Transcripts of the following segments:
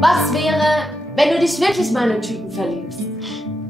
Was wäre, wenn du dich wirklich mal in einen Typen verliebst?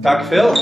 Tag Phil.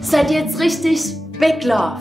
Seid ihr jetzt richtig Big Love?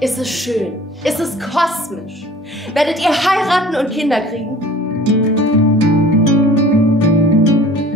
Ist es schön? Ist es kosmisch? Werdet ihr heiraten und Kinder kriegen?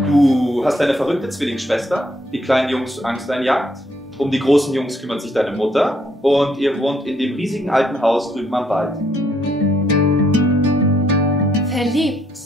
Du hast eine verrückte Zwillingsschwester. Die kleinen Jungs Angst einjagt. Um die großen Jungs kümmert sich deine Mutter. Und ihr wohnt in dem riesigen alten Haus drüben am Wald. Verliebt?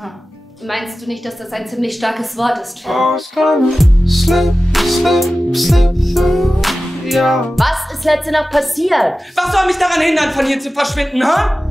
Hm. Meinst du nicht, dass das ein ziemlich starkes Wort ist? Was gonna slip, slip, slip through. Yeah. Was ist letzte Nacht passiert? Was soll mich daran hindern, von hier zu verschwinden, ha?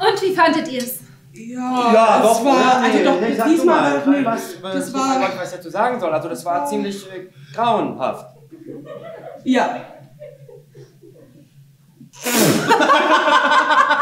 Und wie fandet ihr es? Ja, das doch, war, also Nee, doch, nee, sag diesmal du mal, nee, was, das war, war, was ich dazu sagen soll. Also das war ziemlich äh, grauenhaft. ja,